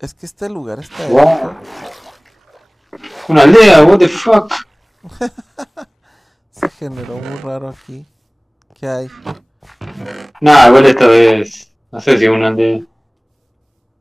Es que este lugar está Wow. hecho. Una aldea, what the fuck. Se generó muy raro aquí. ¿Qué hay? Nah, igual esta vez. No sé si es una aldea.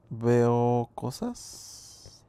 Veo cosas.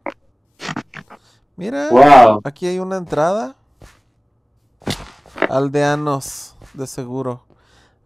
Mira, Wow. aquí hay una entrada. Aldeanos, de seguro.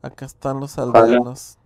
Acá están los aldeanos.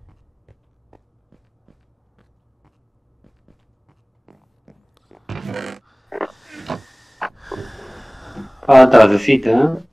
Ah, tardecita, ¿eh?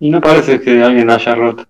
Y no parece que alguien haya roto.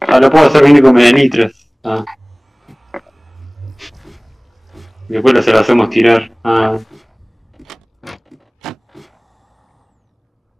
Ah, lo puedo hacer bien con medenitres. Ah. Después lo hacemos tirar. Ah.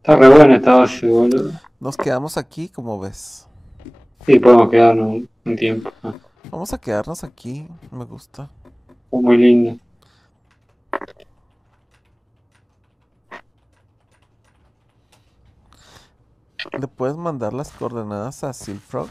Está re buena esta base, boludo. Nos quedamos aquí, como ves. Sí, podemos quedarnos un, un tiempo. Ah, Vamos a quedarnos aquí. Me gusta. muy lindo. ¿Le puedes mandar las coordenadas a Silfrog?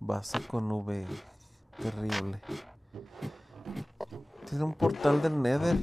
Base con. Terrible. Tiene un portal del Nether.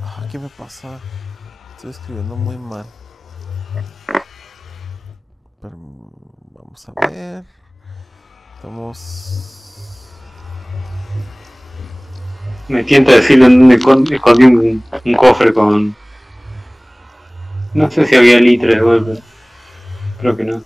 Ah, ¿Qué me pasa? Estoy escribiendo muy mal. Pero vamos a ver. Estamos. Me tienta decirle en dónde escon- escondí un, un cofre con. No sé si había litres de golpe. Creo que no.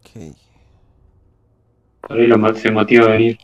Ok. Por ahí lo, se motiva a venir.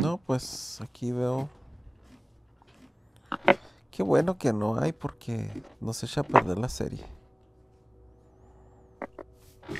No, pues aquí veo. Qué bueno que no hay porque nos echa a perder la serie.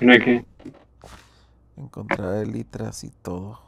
No hay que. Encontrar elitras y todo.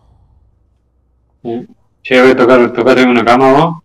¿eh? Che, voy a tocar, tocar en una cama vos.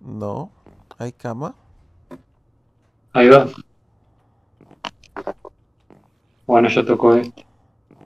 No, hay cama. Ahí va. Bueno, ya tocó este.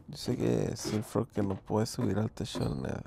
Dice que Silfro que no puede subir al techo Nether.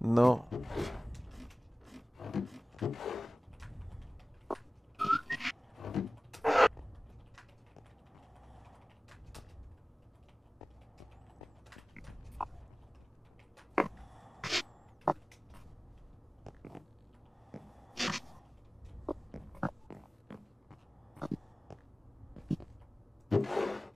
No.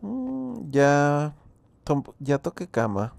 Mm, ya. tom- ya toqué cama.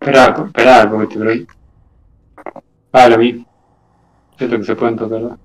Esperá, esperá, porque te. Ah, lo mismo. Siento que se pueden tocar, ¿no?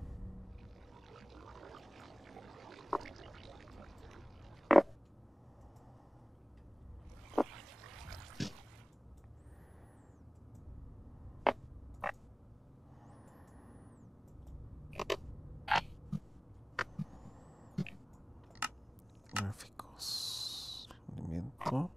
Gráficos. Rendimiento.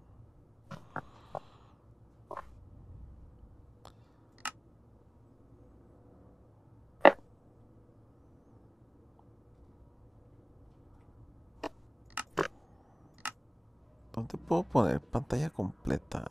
¿Dónde puedo poner pantalla completa?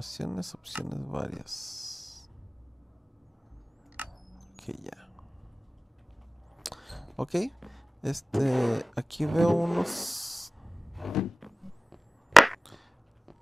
Opciones varias. Ok, ya. Ok. Este, aquí veo unos...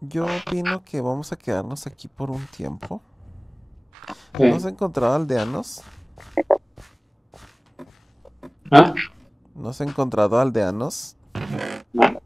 Yo opino que vamos a quedarnos aquí por un tiempo. ¿Hemos encontrado aldeanos? ¿Ah? ¿No has encontrado aldeanos? No.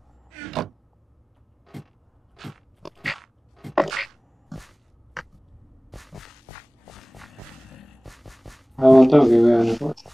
No tengo que ver una cosa.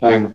Ya vengo.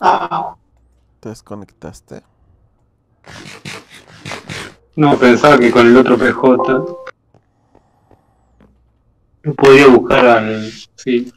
Ah. ¿Te desconectaste? No, pensaba que con el otro PJ no podía buscar al... Sí.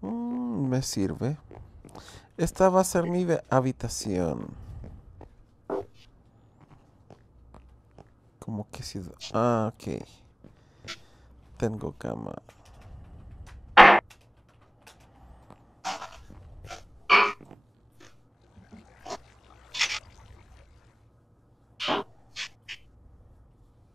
Mm, me sirve. Esta va a ser mi habitación. Como que si... Ah, ok. Tengo cama.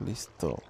Listo.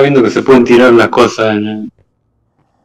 Estaba viendo que se pueden tirar las cosas en el...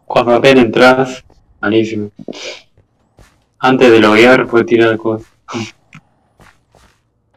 Cuando apenas entras, malísimo. Antes de loguear puedes tirar cosas.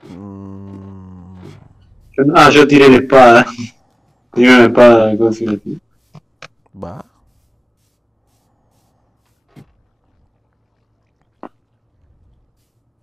Mm, Ah, yo tiré la espada. Tiré una espada de cosas y la tiré. va.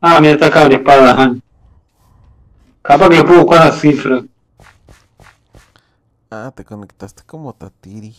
Ah, mira, está acá la espada. Capaz que lo puedo buscar así, Fred. Ah, te conectaste como Tatiri.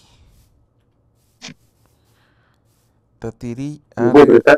Tatiri. ¿Me ah?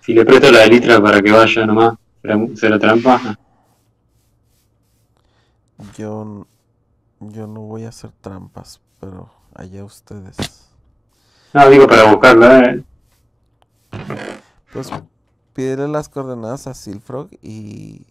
Si le presto la litra para que vaya nomás, ¿será, trampa? Yo, yo no voy a hacer trampas, pero allá ustedes. No, digo para buscarla, eh. Pues pídele las coordenadas a Silfrog y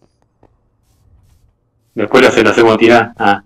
Después se la hacemos tirar. Ah,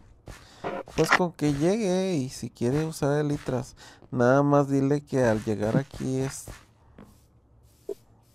pues con que llegue y si quiere usar elitras, nada más dile que al llegar aquí es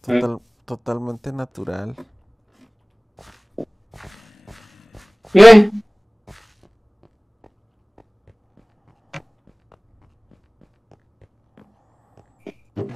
total- totalmente natural. ¿Qué?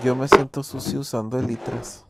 Yo me siento sucio usando elitras.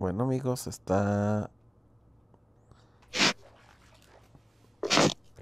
Bueno amigos, está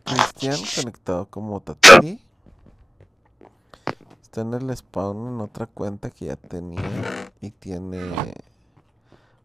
Cristian conectado como Tatiri. Está en el spawn en otra cuenta que ya tenía y tiene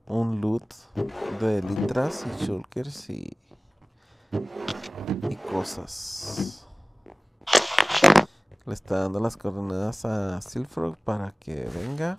un loot de litras y shulkers y, y cosas. Le está dando las coordenadas a Silfrog para que venga.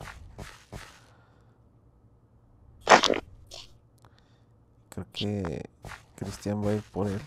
Creo que Cristian va a ir por él.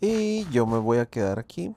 Y yo me voy a quedar aquí.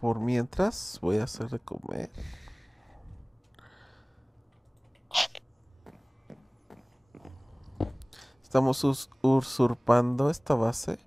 Por mientras voy a hacer de comer. Estamos us- usurpando esta base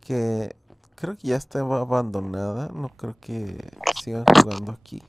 que creo que ya está abandonada. No creo que sigan jugando aquí.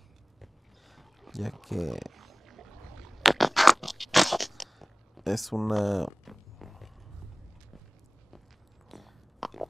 Ya que es una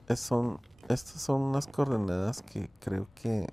es- son estas son unas coordenadas que creo que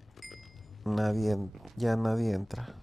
nadie ya nadie entra.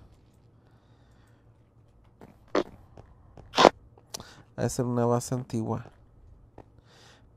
De ser una base antigua.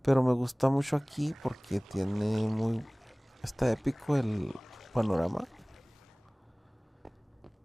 Pero me gusta mucho aquí porque tiene muy está épico el panorama.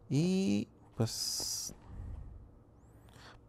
Y pues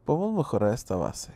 podemos mejorar esta base.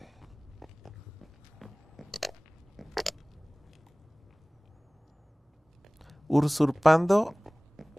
Usurpando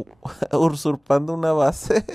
usurpando una base.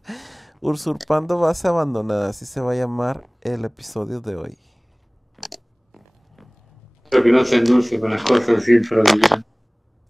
usurpando base abandonada, así se va a llamar el episodio de hoy. Pero que no se endulce con las cosas así improvisadas.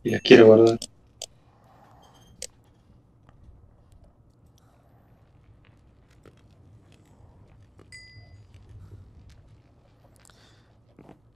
Y las quiero guardar.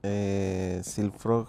Eh, Silfrog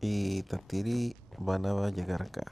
y Tatiri van a llegar acá.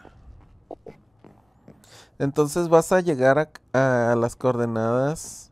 Entonces vas a llegar a, a las coordenadas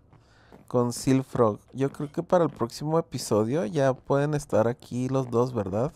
con Silfrog. Yo creo que para el próximo episodio ya pueden estar aquí los dos, ¿verdad?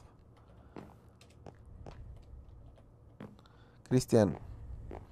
Cristian.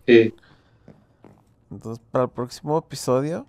Sí. Entonces para el próximo episodio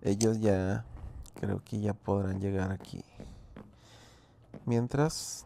ellos ya creo que ya podrán llegar aquí. Mientras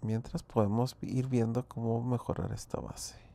mientras podemos ir viendo cómo mejorar esta base.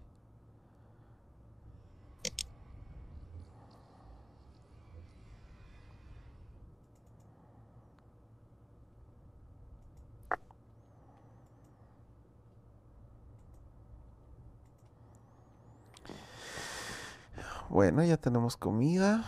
Bueno, ya tenemos comida.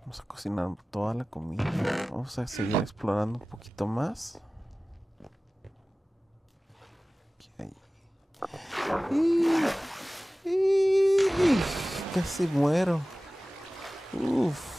Vamos a cocinar toda la comida. Vamos a seguir explorando un poquito más. ¿Qué hay? ¡Y! Casi muero. Uf.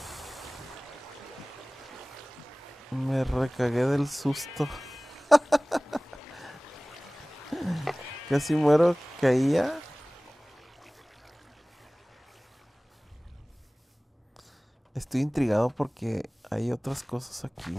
Me recagué del susto. Casi muero, caía. Estoy intrigado porque hay otras cosas aquí.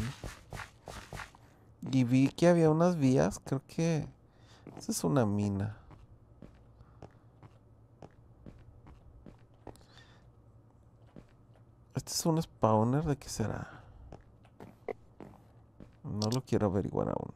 Y vi que había unas vías, creo que... Esa es una mina. Este es un spawner, ¿de qué será? No lo quiero averiguar aún.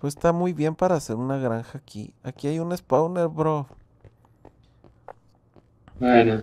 Pues está muy bien para hacer una granja aquí. Aquí hay un spawner, bro. Bueno,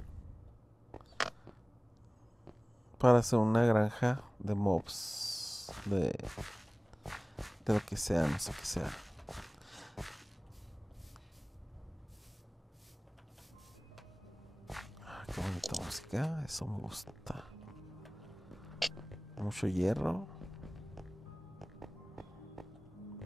Para hacer una granja de mobs. De... De lo que sea, no sé qué sea. Ah, qué bonita música. Eso me gusta. Mucho hierro.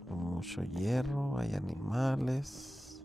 Mucho hierro. Hay animales.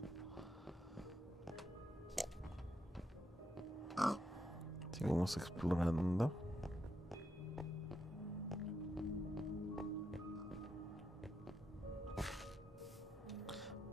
Seguimos explorando.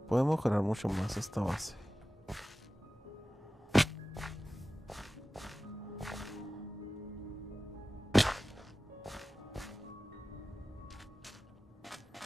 Puede mejorar mucho más esta base.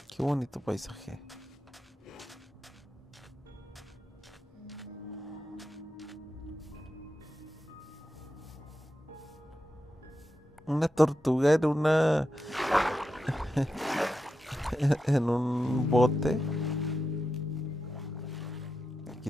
Qué bonito paisaje. Una tortuga en una... en un bote.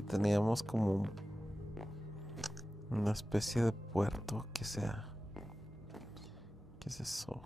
Teníamos como un- una especie de puerto que sea. ¿Qué es eso?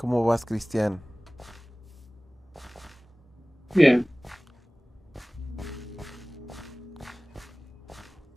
¿Cómo vas, Cristian? bien.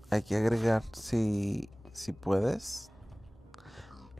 Hay que agregar, si, si puedes,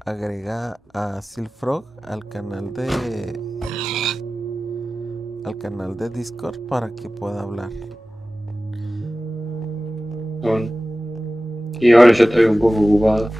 agrega a Silfrog al canal de al canal de Discord para que pueda hablar. Bueno. Y ahora yo estoy un poco ocupado.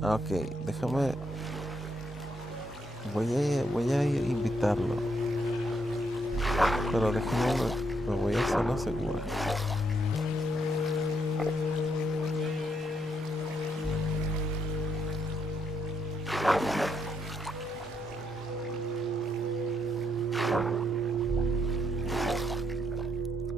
Ah, ok, déjame. Voy a, voy a invitarlo. Pero déjame, me, me voy a zona segura.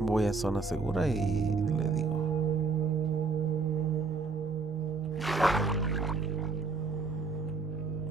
Voy a zona segura y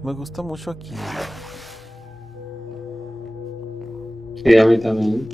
Me gusta mucho aquí. Sí, a mí también.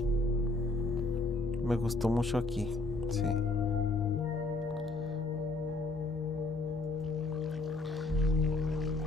Me gustó mucho aquí, sí.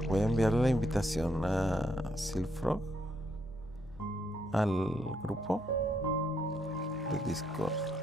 Voy a enviarle la invitación a Silfrog al grupo de Discord.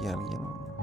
Invitar aquí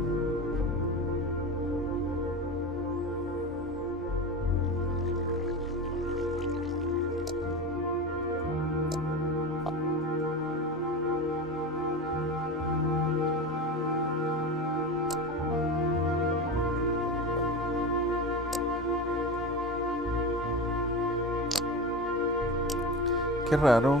Qué raro.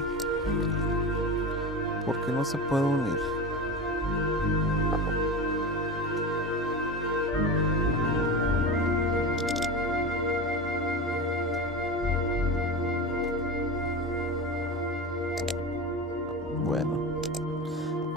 ¿Por qué no se puede unir? Bueno,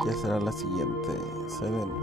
ya será la siguiente.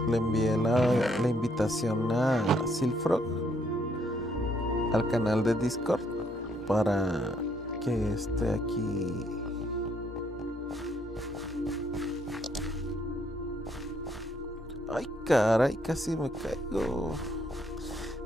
Le, envié la, la invitación a Silfrog al canal de Discord para que esté aquí. Ay, caray, casi me caigo.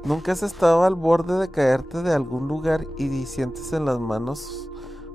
¿Nunca has estado al borde de caerte de algún lugar y sientes en las manos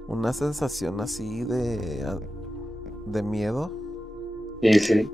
una sensación así de, de miedo? Sí, sí.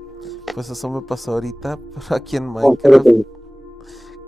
Pues eso me pasó ahorita, pero aquí en Minecraft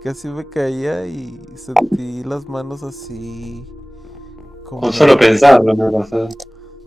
casi me caía y sentí las manos así como Con solo pensarlo me pasado.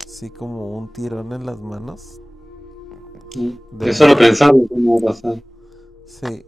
sí como un tirón en las manos. De- De solo pensarlo me pasado. Sí,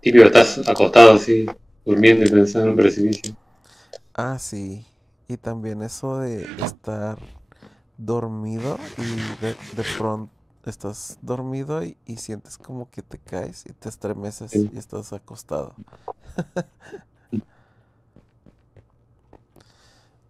Típico, estás acostado así, durmiendo y pensando en un precipicio. ah sí. Y también eso de estar dormido y de, de pronto estás dormido y, y sientes como que te caes y te estremeces Sí. y estás acostado.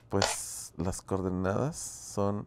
Pues las coordenadas son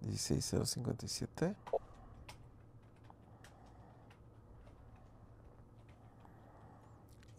16057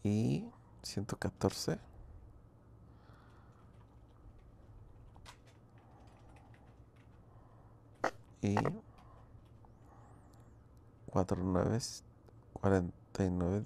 y 114 y 49 49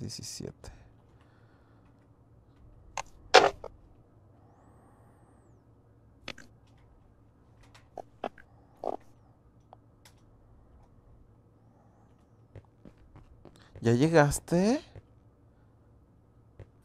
¿Ya llegaste?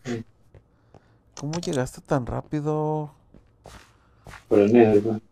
Sí. ¿Cómo llegaste tan rápido? Por el Nether, pues.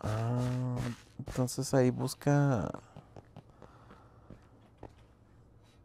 Ah, entonces ahí busca.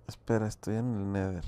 Espera, estoy en el Nether.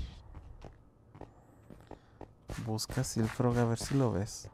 Busca Silfrog a ver si lo ves.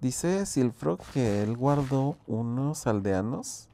Dice Silfrog que él guardó unos aldeanos.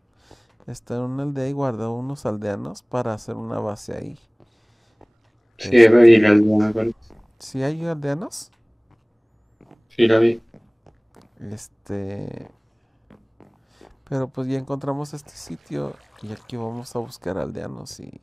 Está en una aldea y guardó unos aldeanos para hacer una base ahí. Sí, y la aldea, parece. ¿Sí hay aldeanos? Sí, la vi. Este. Pero pues ya encontramos este sitio y aquí vamos a buscar aldeanos y,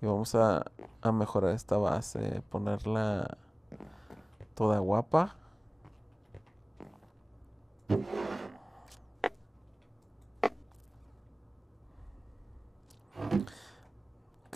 y vamos a, a mejorar esta base, ponerla toda guapa.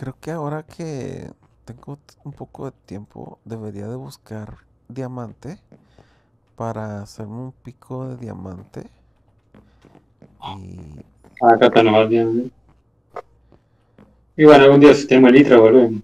Creo que ahora que tengo un poco de tiempo, debería de buscar diamante para hacerme un pico de diamante Y Ah, acá está nomás bien. ¿eh? Y bueno, algún día si tenemos litra volvemos.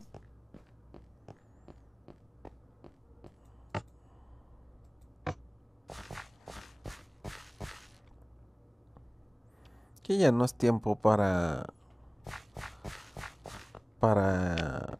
que ya no es tiempo para para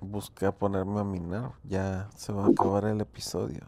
buscar ponerme a minar. Ya se va a acabar el episodio.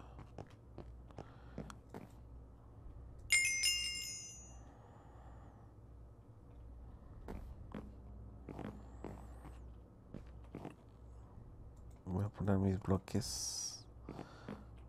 Voy a poner mis bloques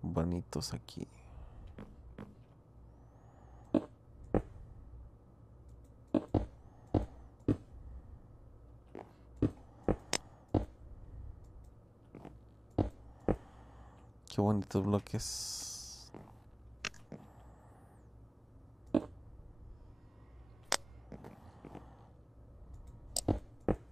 bonitos aquí. Bonitos bloques.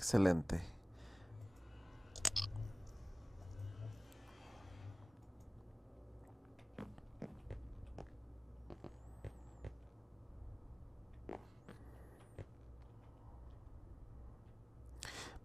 Excelente.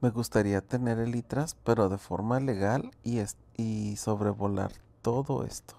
Me gustaría tener elitras, pero de forma legal y, y sobrevolar todo esto.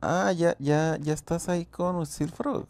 Ah, ya, ya, ya estás ahí con Silfrog.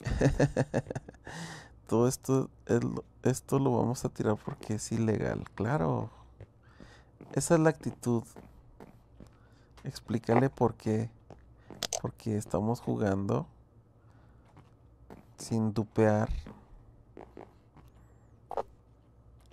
Todo esto, esto lo vamos a tirar porque es ilegal. Claro. Esa es la actitud. Explícale por qué. Porque estamos jugando sin dupear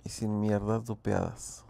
y sin mierdas dupeadas.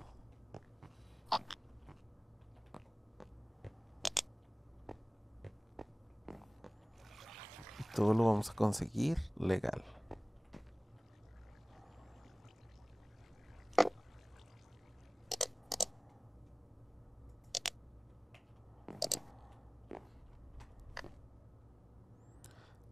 Todo lo vamos a conseguir legal.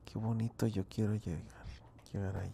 Qué bonito yo quiero llegar, llegar ahí.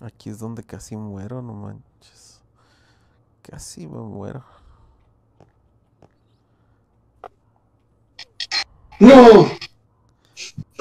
Aquí es donde casi muero, no manches. Casi me muero. ¡No!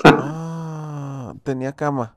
Ah, tenía cama.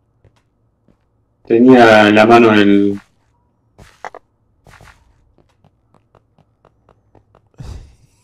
Tenía la mano en el.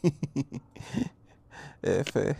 F.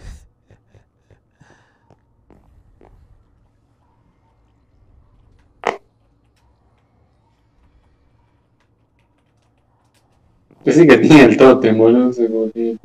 Pensé que tenía el tótem, boludo. Cómo tiene.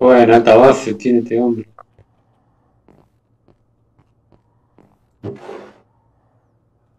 Bueno, alta base tiene este hombre.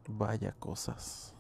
Vaya cosas.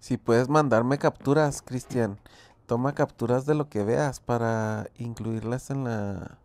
Si puedes mandarme capturas, Cristian, toma capturas de lo que veas para incluirlas en la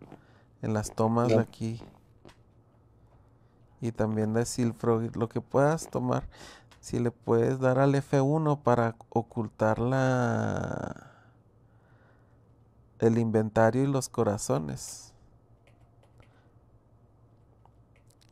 en las tomas de aquí. Y también de Silfrog, lo que puedas tomar. Si le puedes dar al F1 para ocultar la el inventario y los corazones.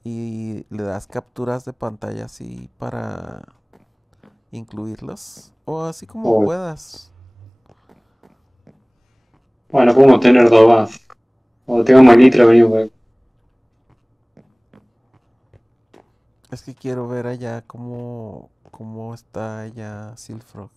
Y le das capturas de pantalla así para incluirlos. O así como Oh. puedas. Bueno, podemos tener dos más. Cuando tengamos litra, venimos por acá. Es que quiero ver allá cómo, cómo está allá Silfrog.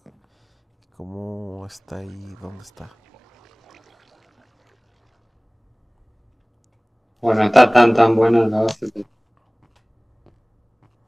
¿Cómo está ahí? ¿Dónde está? Bueno, está tan tan buena la base. Pero,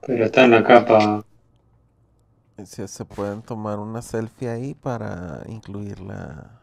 pero está en la capa. Se, se pueden tomar una selfie ahí para incluirla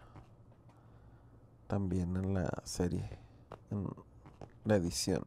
también en la serie, en la edición.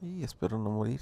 y espero no morir.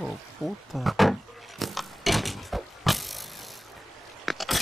Oh puta.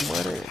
Muere.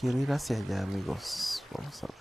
Quiero ir hacia allá, amigos. Vamos a ver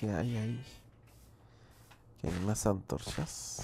qué hay ahí. Que hay unas antorchas.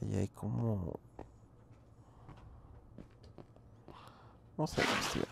Ahí hay como... Vamos a investigar.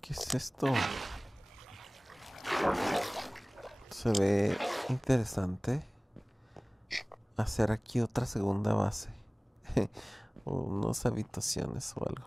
¿Qué es esto? Se ve interesante hacer aquí otra segunda base. unas habitaciones o algo.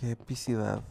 Qué epicidad.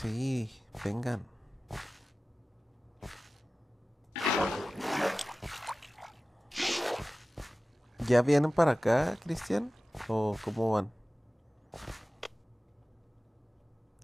Sí, vengan. ¿Ya vienen para acá, Cristian? ¿O cómo van?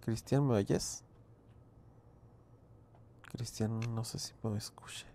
Cristian, ¿me oyes? Cristian, no sé si me escuche.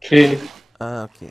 Sí, Ah, ok.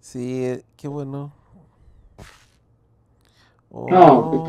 Sí, eh, qué bueno. no, Oh, pues,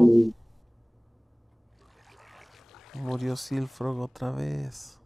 murió Silfrog otra vez.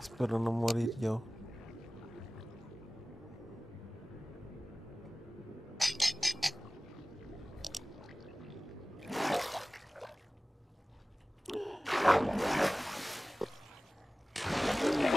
Espero no morir yo.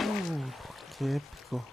Mm, qué épico.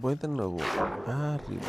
Voy de nuevo. Arriba.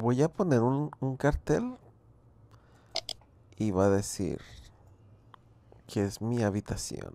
Voy a poner un, cartel y va a decir que es mi habitación.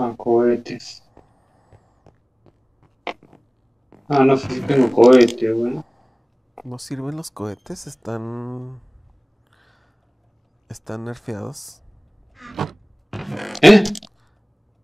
Ah, cohetes. Ah, no sé si tengo cohetes, bueno. ¿No sirven los cohetes? Están... Están nerfeados. ¿Eh?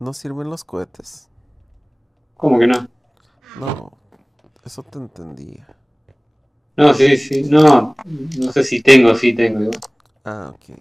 ¿No sirven los cohetes? ¿Cómo que no? No, eso te entendía. No, sí, sí, no, no sé si tengo, sí tengo. Ah, ok.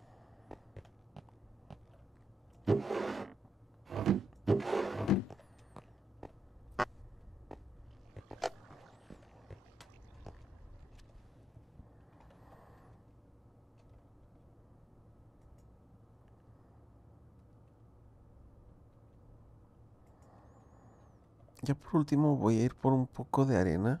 Ya por último voy a ir por un poco de arena.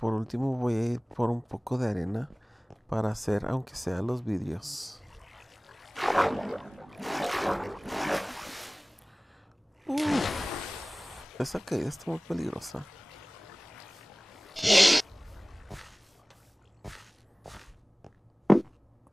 Por último voy a ir por un poco de arena para hacer, aunque sea los vidrios. Uf, esa caída está muy peligrosa.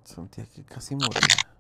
Sentía que casi moría.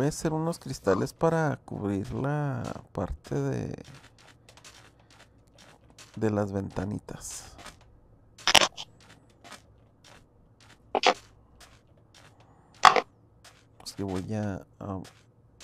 Voy a hacer unos cristales para cubrir la parte de de las ventanitas. Así voy a, a-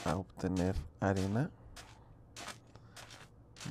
a obtener arena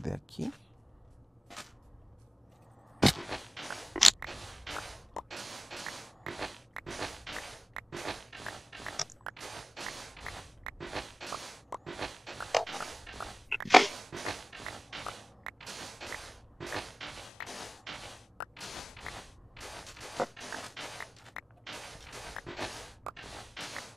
de aquí.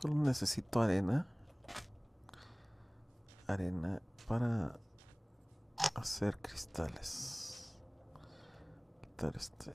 Solo necesito arena. Arena para hacer cristales. Quitar este.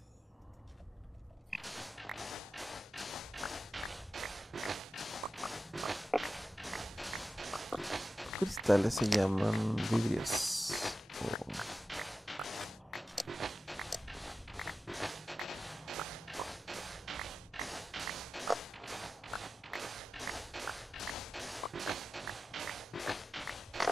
Cristales se llaman vidrios.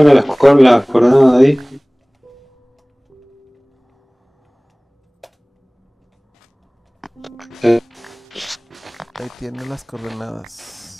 ¿Cómo era la, cor- la coordenada ahí? Eh, Ahí tiene las coordenadas.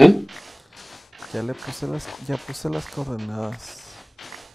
¿Eh? Ya le puse las, ya puse las coordenadas.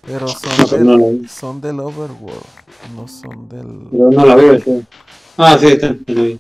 Pero son, No, del, no son del overworld, no son del... Pero no la veo. Ah, sí, está, ya la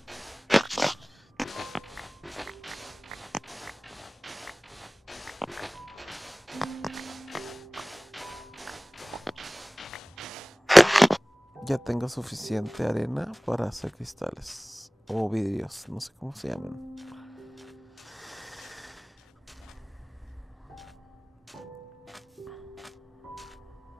tengo suficiente arena para hacer cristales. O vidrios, no sé cómo se llaman.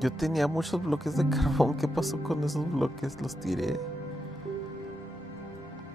Yo tenía muchos bloques de carbón. ¿Qué pasó con esos bloques? ¿Los tiré?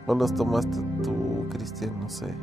¿O los tomaste tú, Cristian? No sé.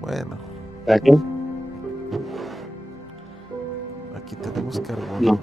Bueno, ¿Para qué? Aquí tenemos carbón. No.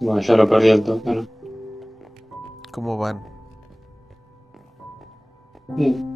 Bueno, ya lo perdí el toque, ¿no? ¿Cómo van? Sí.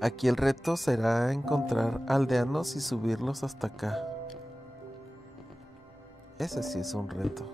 Aquí el reto será encontrar aldeanos y subirlos hasta acá. Ese sí es un reto.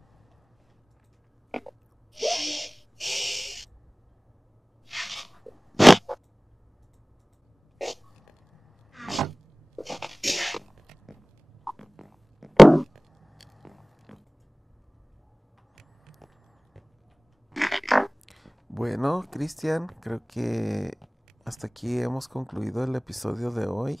Bueno, Cristian, creo que hasta aquí hemos concluido el episodio de hoy.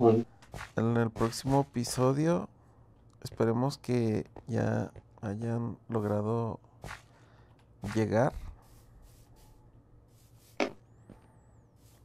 Bueno, En el próximo episodio esperemos que ya hayan logrado llegar.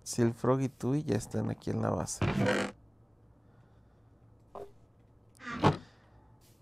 Silfrog y tú ya están aquí en la base.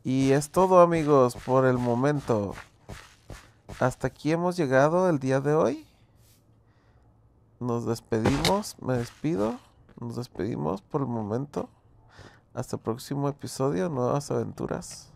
Y es todo amigos por el momento. Hasta aquí hemos llegado el día de hoy. Nos despedimos, me despido. Nos despedimos por el momento. Hasta el próximo episodio, nuevas aventuras.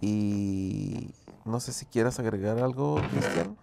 Y no sé si quieras agregar algo, Cristian.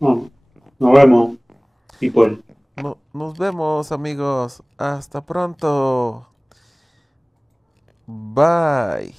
no, nos vemos. People. No, nos vemos, amigos. Hasta pronto. Bye.